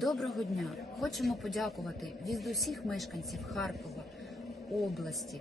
Доброго дня! Хочемо подякувати від усіх мешканців Харкова, області,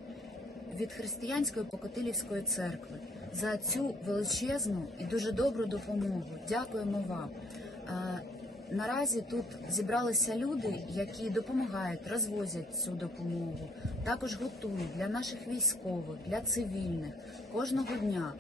від Християнської Покотилівської церкви за цю величезну і дуже добру допомогу. Дякуємо вам. Е, Наразі тут зібралися люди, які допомагають, розвозять цю допомогу, також готують для наших військових, для цивільних кожного дня.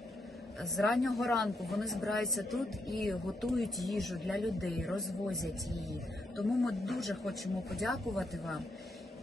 З раннього ранку вони збираються тут і готують їжу для людей, розвозять її. Тому ми дуже хочемо подякувати вам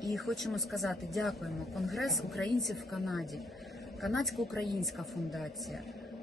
і хочемо сказати дякуємо. Конгрес українців в Канаді, Канадсько-Українська фундація,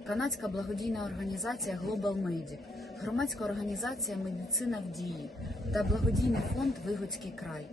Канадська благодійна організація Global Medic, громадська організація Медицина в дії та благодійний фонд Вигодський край.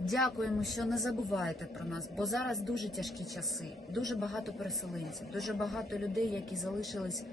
Дякуємо, що не забуваєте про нас, бо зараз дуже тяжкі часи, дуже багато переселенців, дуже багато людей, які залишились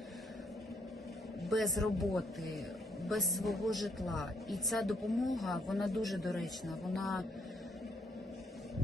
без роботи, без свого житла. І ця допомога вона дуже доречна. Вона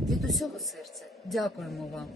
від усього серця. Дякуємо вам.